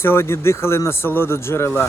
Сьогодні дихали насолоду джерела.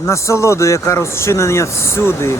Насолоду, яка розчинена всюди.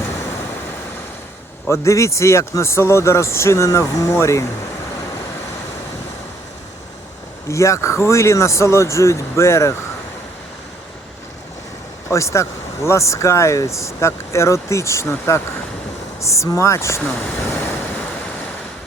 От дивіться, як насолода розчинена в морі. Як хвилі насолоджують берег. Ось так ласкають, так еротично, так смачно.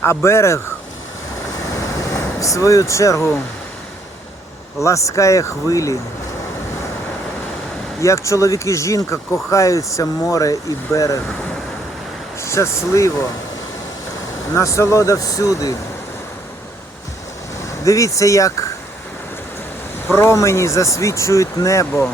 А берег, в свою чергу, ласкає хвилі. Як чоловік і жінка кохаються море і берег. Щасливо, насолода всюди. Дивіться, як промені засвічують небо,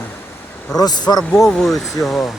розфарбовують його,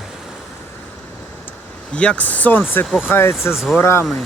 як сонце кохається з горами,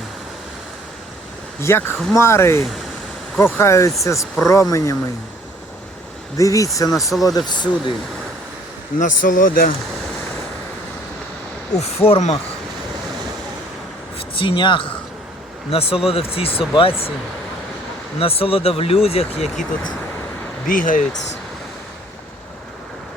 як хмари кохаються з променями. Дивіться, насолода всюди. Насолода у формах, в тінях, насолода в цій собаці, насолода в людях, які тут бігають,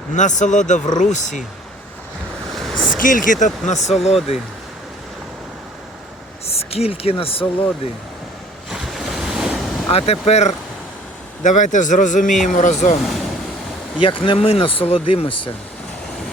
насолода в русі. Скільки тут насолоди, скільки насолоди. А тепер давайте зрозуміємо разом, як не ми насолодимося,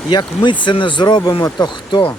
як ми це не зробимо, то хто?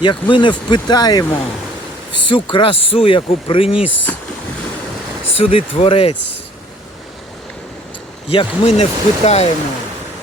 Як ми не впитаємо всю красу, яку приніс сюди творець, як ми не впитаємо,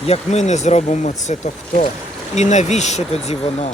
як ми не зробимо це, то хто? І навіщо тоді воно?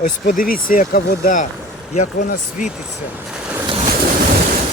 Ось подивіться, яка вода, як вона світиться,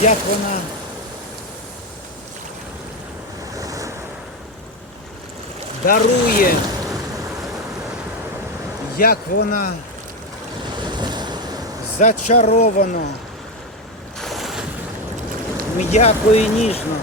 як вона. Дарує, як вона зачаровано, м'яко і ніжно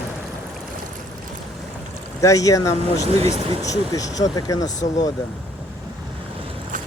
дає нам можливість відчути, що таке насолода.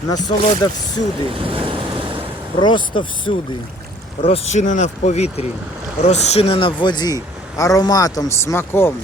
Насолода всюди, просто всюди, розчинена в повітрі, розчинена в воді, ароматом, смаком.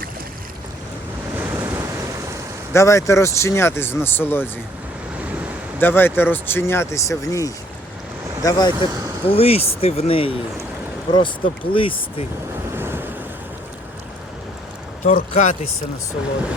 Давайте розчинятись в насолоді. Давайте розчинятися в ній. Давайте плисти в неї. Просто плисти. Торкатися насолоди.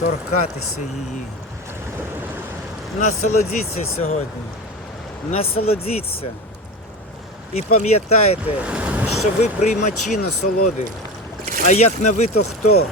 Торкатися її. Насолодіться сьогодні. Насолодіться. І пам'ятайте, що ви приймачі насолоди. А як не ви, то хто?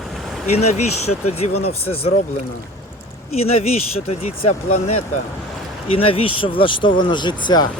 І навіщо тоді воно все зроблено? І навіщо тоді ця планета? І навіщо влаштовано життя?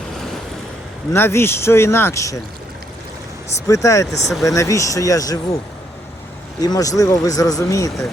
Навіщо інакше? Спитайте себе, навіщо я живу? І можливо ви зрозумієте.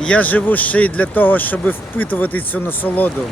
Я живу ще й для того, щоб впитувати цю насолоду.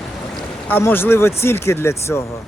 А можливо тільки для цього.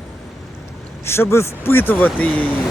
Щоб впитувати її,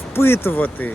впитувати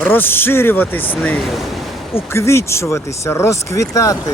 розширюватись нею, уквітчуватися, розквітати,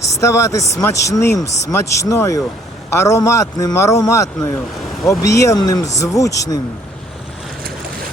ставати смачним, смачною, ароматним, ароматною, об'ємним, звучним.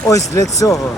Ось для цього.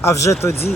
А вже тоді,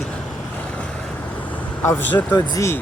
а вже тоді,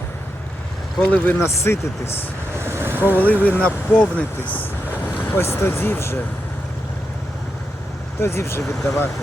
коли ви насититесь, коли ви наповнитесь, ось тоді вже тоді вже віддавати.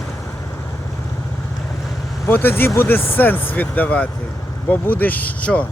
Бо тоді буде сенс віддавати, бо буде що.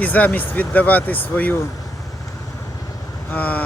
І замість віддавати свою а,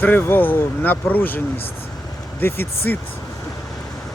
тривогу, напруженість, дефіцит,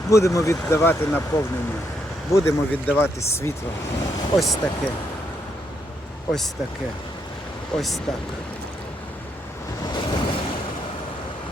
будемо віддавати наповнення, будемо віддавати світло. Ось таке. Ось таке. Ось так.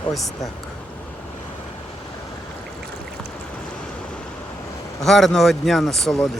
Ось так. Гарного дня насолоди.